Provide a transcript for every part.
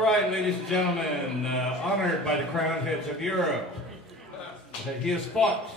All right, ladies and gentlemen, uh, honored by the crowned heads of Europe. He has fought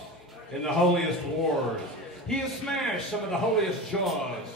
in the holiest wars. He has smashed some of the holiest jaws.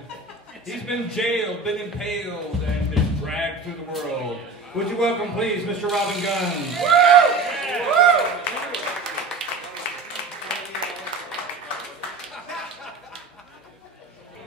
He's been jailed, been impaled, and been dragged through the world. Would you welcome, please, Mr. Robin Gunns?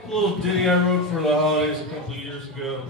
A little ditty I wrote for the holidays a couple years ago.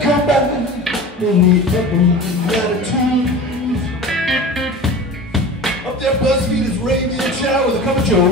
Come back in the latitudes. Up there, BuzzFeed is raving and shout with a cup of joe.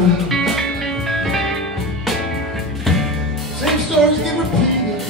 Same stories get repeated,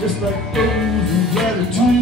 just like those in gratitude.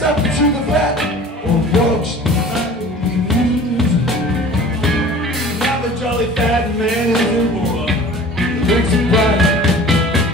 Stop to the watch the. Now the jolly fat man in bright.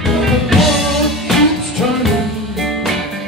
The world keeps turning.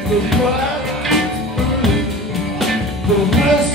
The burning. The rest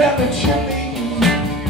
down the chimney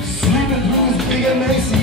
Sleeping through his big and Macy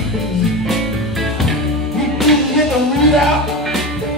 He didn't get the readout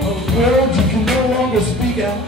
Of words you can no longer speak out.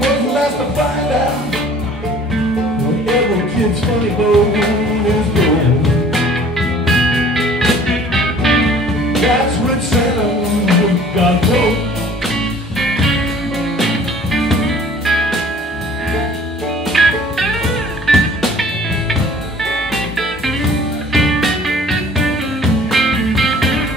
Was the last to find out? What every kid's funny bone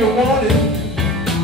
a trigger warning.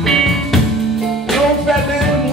An old fat man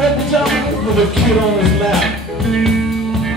with a kid on his lap.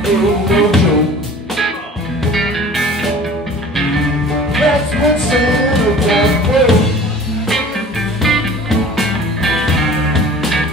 Ain't no joke. That's what Santa got broke.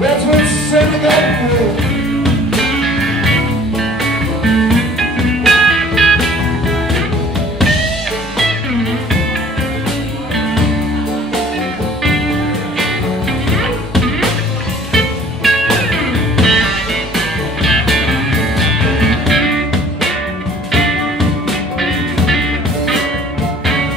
That's what Santa got broke.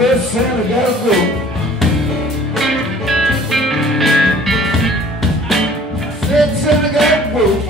Yes, Santa got road. Said Santa got road.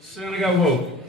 Santa got woke.